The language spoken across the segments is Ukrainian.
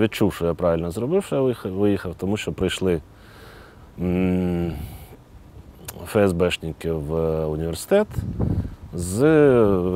Відчув, що я правильно зробив, що я виїхав- тому що прийшли ФСБшники в університет з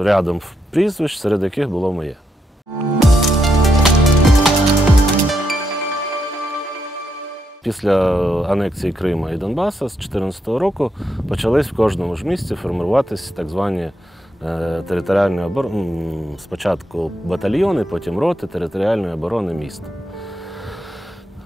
рядом прізвищ, серед яких було моє. Після анексії Криму і Донбаса з 2014 року почались в кожному ж місті формуватися так звані е, територіальні оборони, спочатку батальйони, потім роти територіальної оборони міста.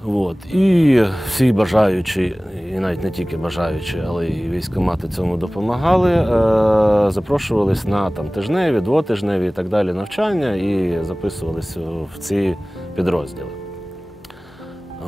От. І всі бажаючі, і навіть не тільки бажаючі, але й військомати цьому допомагали, е, запрошувались на там, тижневі, двотижневі і так далі навчання і записувались в ці підрозділи.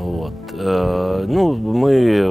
От. Е, ну, ми,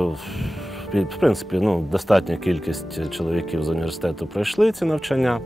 в принципі, ну, достатня кількість чоловіків з університету пройшли ці навчання.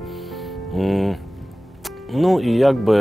Ну і якби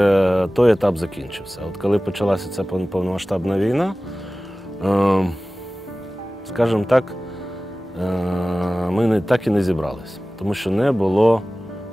той етап закінчився. От коли почалася ця повномасштабна війна, е, скажімо так, е, ми так і не зібрались, тому що не було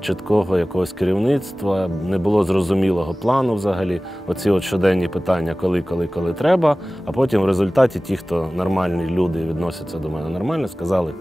чіткого якогось керівництва, не було зрозумілого плану взагалі. Оці от щоденні питання, коли, коли, коли треба. А потім в результаті ті, хто нормальні люди відносяться до мене нормально, сказали: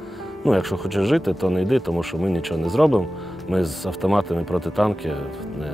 ну, якщо хочеш жити, то не йди, тому що ми нічого не зробимо. Ми з автоматами проти танків не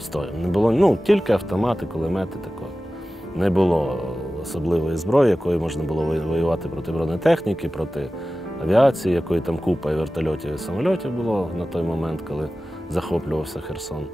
стоїмо. Не було ну, тільки автомати, кулемети такого. Не було особливої зброї, якою можна було воювати проти бронетехніки, проти авіації, якої там купа вертольотів і самольотів було на той момент, коли захоплювався Херсон.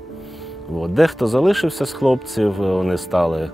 От. Дехто залишився з хлопців, вони стали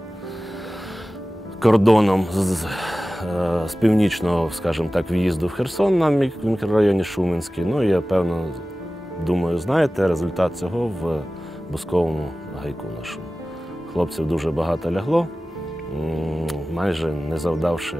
кордоном з, з, е, північного, скажімо так, в'їзду в Херсон на мікрорайоні Шуменський. Ну, і я певно, думаю, знаєте результат цього в Бусковому гайку нашому. Хлопців дуже багато лягло, майже не завдавши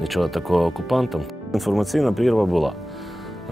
нічого такого окупантам. Інформаційна прірва була.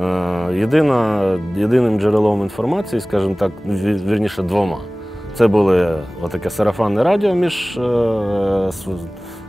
Е, Єдина, єдиним джерелом інформації, скажімо так, вірніше двома. Це були отаке сарафанне радіо між е,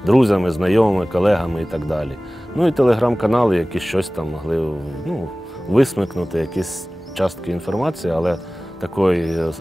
друзями, знайомими, колегами і так далі. Ну і телеграм-канали, які щось там могли ну, висмикнути, якісь частки інформації, але такої е,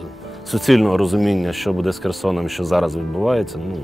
суцільного розуміння, що буде з Херсоном, що зараз відбувається, ну,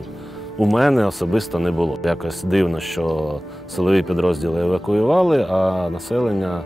у мене особисто не було. Якось дивно, що силові підрозділи евакуювали, а населення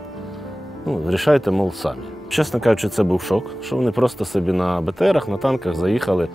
ну, рішайте, мов, самі. Чесно кажучи, це був шок, що вони просто собі на БТРах, на танках заїхали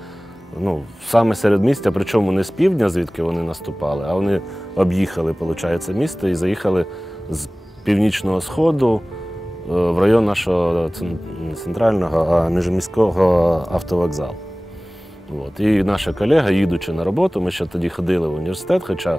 ну, саме серед місця, причому не з півдня, звідки вони наступали, а вони об'їхали, виходить, місто і заїхали з північного сходу е, в район нашого центрального, а міжміського автовокзалу. От. І наша колега, їдучи на роботу, ми ще тоді ходили в університет, хоча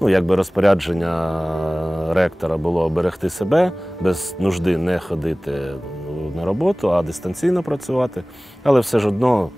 ну, якби розпорядження ректора було берегти себе, без нужди не ходити ну, на роботу, а дистанційно працювати. Але все ж одно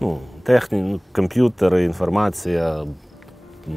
ну, техні, ну, комп'ютери, інформація,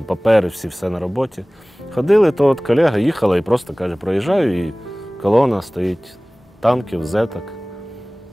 папери, всі все на роботі. Ходили, то от колега їхала і просто каже, проїжджаю, і колона стоїть танків, зеток.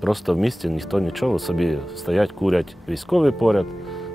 Просто в місті ніхто нічого, собі стоять, курять військові поряд,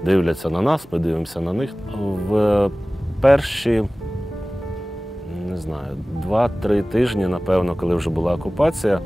дивляться на нас, ми дивимося на них. В перші, не знаю, два-три тижні, напевно, коли вже була окупація,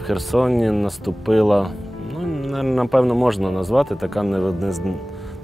в Херсоні наступила, ну, напевно, можна назвати така не, не,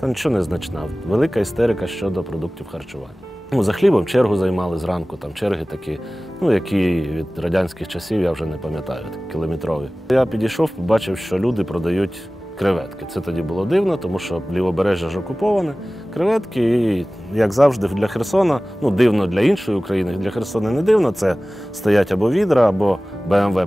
та нічого незначна. Велика істерика щодо продуктів харчування. Ну, за хлібом чергу займали зранку, там черги такі, ну, які від радянських часів я вже не пам'ятаю, кілометрові. Я підійшов, побачив, що люди продають креветки. Це тоді було дивно, тому що лівобережжя ж окуповане. Креветки, і, як завжди, для Херсона, ну дивно для іншої України, для Херсона не дивно. Це стоять або відра, або БМВ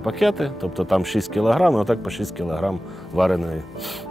пакети, тобто там 6 кілограм, і отак по 6 кілограм вареної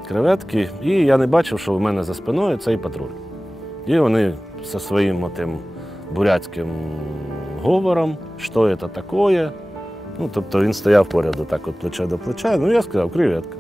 креветки. І я не бачив, що в мене за спиною цей патруль. І вони зі своїм отим бурятським говором, що це таке. Ну, тобто він стояв поряд отак от плече до плеча. Ну, я сказав, креветка.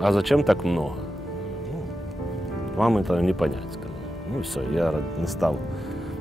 А зачем так много? Ну, вам це не понять, сказав. Ну все, я не став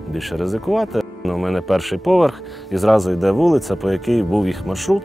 більше ризикувати. У мене перший поверх і зразу йде вулиця, по якій був їх маршрут.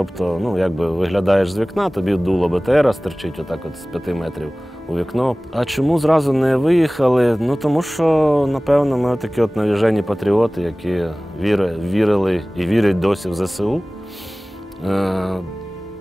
Тобто, ну, якби виглядаєш з вікна, тобі дуло БТРа стерчить отак от з п'яти метрів у вікно. А чому зразу не виїхали? Ну тому що, напевно, ми такі от навіжені патріоти, які віри, вірили і вірять досі в ЗСУ. Е,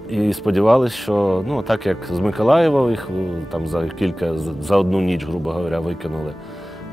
І сподівалися, що ну, так як з Миколаєва їх е, там за кілька, за- одну ніч, грубо говоря, викинули,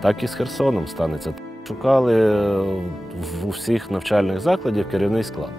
так і з Херсоном станеться. Шукали в- у всіх навчальних закладів керівний склад.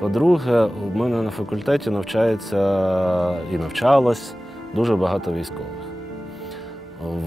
По-друге, у мене на факультеті навчається і навчалось дуже багато військових.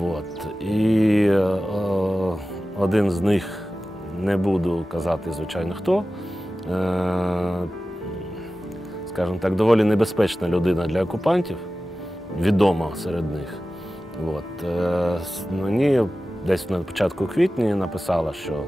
От. І е, один з них, не буду казати, звичайно, хто, е, скажімо так, доволі небезпечна людина для окупантів, відома серед них. От. Е, мені десь на початку квітня написала, що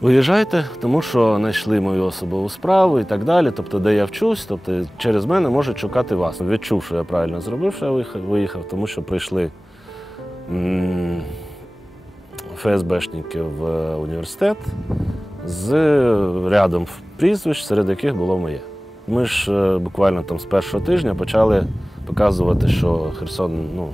виїжджайте, тому що знайшли мою особову справу і так далі. Тобто, де я вчусь, тобто через мене можуть шукати вас. Відчув, що я правильно зробив, що я виїхав- тому що прийшли ФСБшники в е, університет з рядом прізвищ, серед яких було моє. Ми ж е, буквально там з першого тижня почали показувати, що Херсон ну,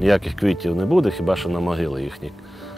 ніяких квітів не буде, хіба що на могили їхні.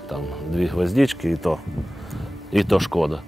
Там дві гвоздічки і то, і то шкода.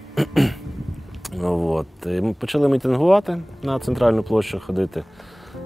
От. І ми почали мітингувати на центральну площу ходити.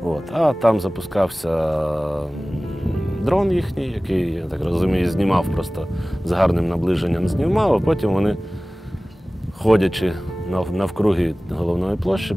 От. А там запускався дрон їхній, який, я так розумію, знімав просто з гарним наближенням знімав, а потім вони, ходячи нав- навкруги головної площі,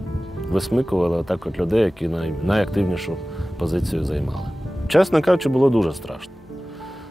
висмикували отак от людей, які най, найактивнішу позицію займали. Чесно кажучи, було дуже страшно.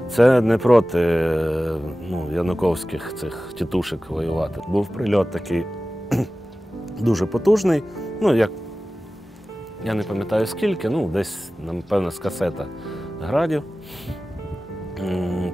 Це не проти е, ну, януковських цих тітушек воювати. Був прильот такий дуже потужний. Ну, як я не пам'ятаю скільки, ну, десь, напевно, з касета градів.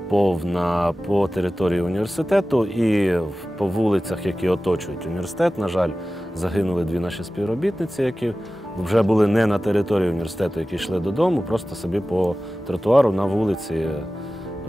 Повна по території університету і по вулицях, які оточують університет. На жаль, загинули дві наші співробітниці, які вже були не на території університету, які йшли додому, просто собі по тротуару на вулиці, е,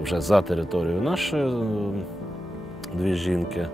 вже за територією нашої е, дві жінки.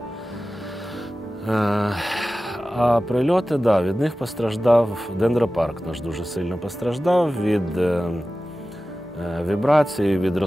Е, А прильоти, да, від них постраждав дендропарк наш дуже сильно постраждав від е, вібрацій, від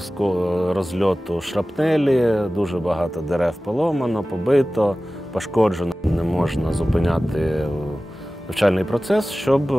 розльоту шрапнелі, дуже багато дерев поломано, побито, пошкоджено. Не можна зупиняти навчальний процес, щоб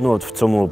ну, от в цьому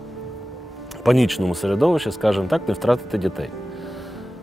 панічному середовищі, скажімо так, не втратити дітей.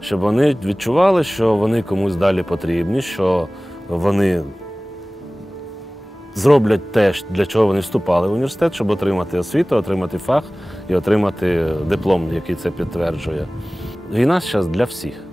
Щоб вони відчували, що вони комусь далі потрібні, що вони зроблять те, для чого вони вступали в університет, щоб отримати освіту, отримати фах і отримати диплом, який це підтверджує. Війна зараз для всіх.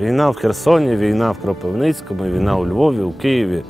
Війна в Херсоні, війна в Кропивницькому, війна у Львові, у Києві,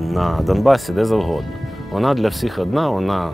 на Донбасі, де завгодно. Вона для всіх одна, вона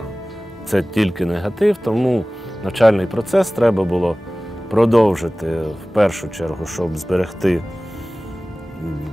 це тільки негатив, тому навчальний процес треба було продовжити в першу чергу, щоб зберегти,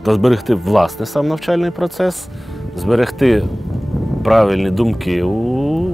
зберегти власне сам навчальний процес, зберегти правильні думки у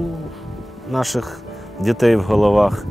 наших дітей в головах.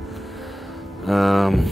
Ем,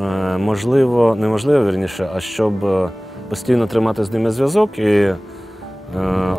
е, Можливо, неможливо, вірніше, а щоб е, постійно тримати з ними зв'язок і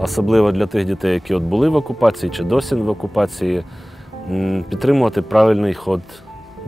особливо для тих дітей, які от були в окупації чи досі в окупації, підтримувати правильний ход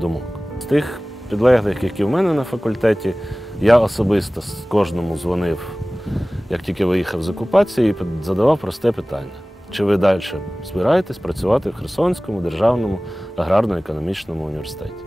думок. З тих підлеглих, які в мене на факультеті, я особисто кожному дзвонив, як тільки виїхав з окупації, і задавав просте питання. Чи ви далі збираєтесь працювати в Херсонському державному аграрно-економічному університеті?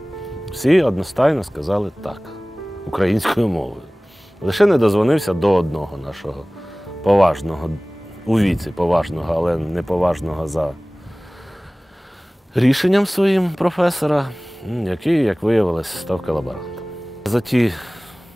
Всі одностайно сказали так, українською мовою. Лише не дозвонився до одного нашого поважного, у віці поважного, але не поважного за рішенням своїм професора, який, як виявилось, став колаборантом. За ті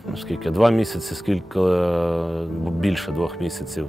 ну, скільки, два місяці, скільки е, більше двох місяців,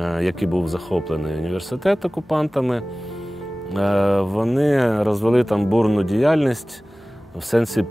е, який був захоплений університет окупантами, е, вони розвели там бурну діяльність в сенсі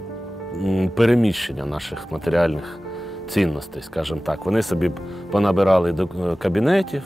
переміщення наших матеріальних цінностей, скажімо так. Вони собі понабирали до е, кабінетів,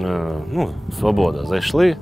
е, ну, свобода, зайшли,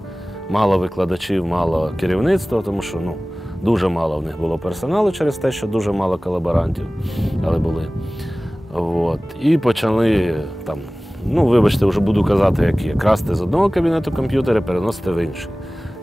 мало викладачів, мало керівництва, тому що ну, дуже мало в них було персоналу через те, що дуже мало колаборантів, але були. От. І почали там, ну, вибачте, вже буду казати, як є, красти з одного кабінету комп'ютери, переносити в інший.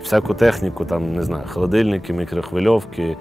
Всяку техніку, там, не знаю, холодильники, мікрохвильовки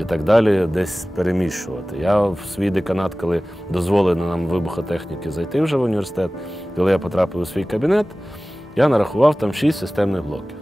і так далі, десь переміщувати. Я в свій деканат, коли дозволено нам вибухотехніки зайти вже в університет, коли я потрапив у свій кабінет, я нарахував там шість системних блоків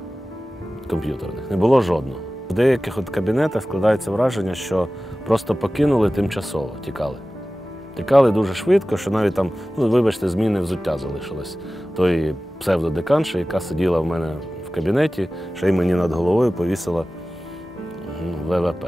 комп'ютерних. Не було жодного. В деяких от кабінетах складається враження, що просто покинули тимчасово, тікали. Тікали дуже швидко, що навіть там, ну вибачте, зміни взуття залишилось. Той псевдодеканша, яка сиділа в мене в кабінеті, ще й мені над головою повісила ну, ВВП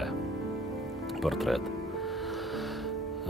портрет.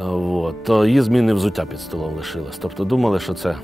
От. То її зміни взуття під столом лишилось. Тобто думали, що це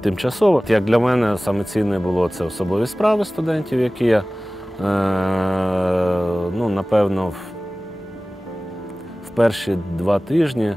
тимчасово. Як для мене саме цінне було це особові справи студентів, які я, е, ну, напевно, в, в перші два тижні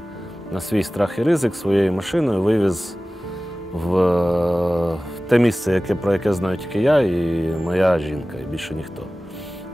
на свій страх і ризик своєю машиною вивіз в е, те місце, яке, про яке знаю тільки я і моя жінка, і більше ніхто.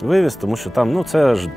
Вивіз, тому що там ну, це ж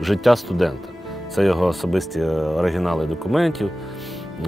життя студента. Це його особисті оригінали документів,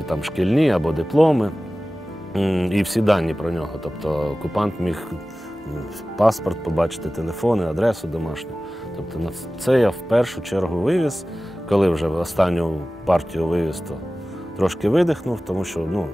там шкільні або дипломи, і всі дані про нього. Тобто окупант міг паспорт побачити, телефони, адресу домашню. Тобто це я в першу чергу вивіз, коли вже останню партію вивіз, то трошки видихнув, тому що ну,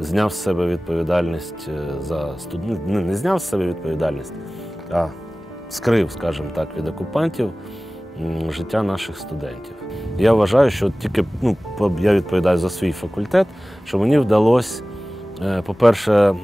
зняв з себе відповідальність е, за студентів. Ну, не зняв з себе відповідальність, а скрив, скажімо так, від окупантів життя наших студентів. Я вважаю, що тільки ну, я відповідаю за свій факультет, що мені вдалося, е, по-перше,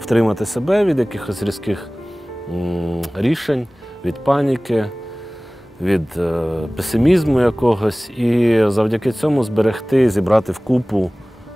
втримати себе від якихось різких рішень, від паніки, від е, песимізму якогось, і завдяки цьому зберегти, зібрати вкупу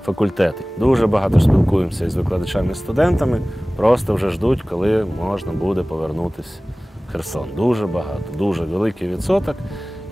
факультети. Дуже багато спілкуємося із викладачами і студентами, просто вже ждуть, коли можна буде повернутися в Херсон. Дуже багато, дуже великий відсоток.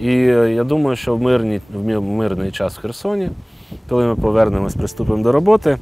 І е, я думаю, що в мирний, в мирний час в Херсоні, коли ми повернемось, приступимо до роботи,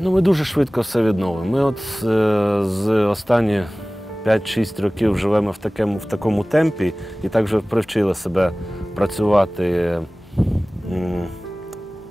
ну, ми дуже швидко все відновимо. Ми от е, з останні 5-6 років живемо в такому, в такому темпі і так вже привчили себе працювати,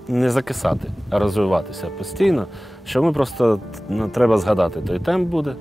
не закисати, а розвиватися постійно, що ми просто ну, треба згадати, той темп буде,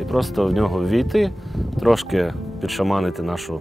і просто в нього ввійти, трошки підшаманити нашу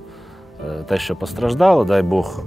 е, те, що постраждало, дай Бог,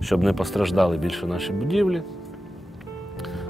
щоб не постраждали більше наші будівлі.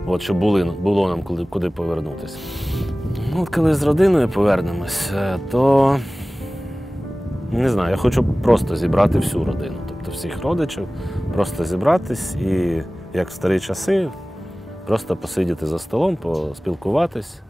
От, щоб були, було нам куди, куди повернутися. Ну, коли з родиною повернемось, е, то не знаю, я хочу просто зібрати всю родину, тобто всіх родичів, просто зібратись і, як в старі часи, просто посидіти за столом, поспілкуватись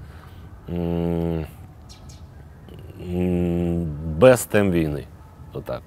без тем війни. Отак.